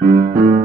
Mm-hmm.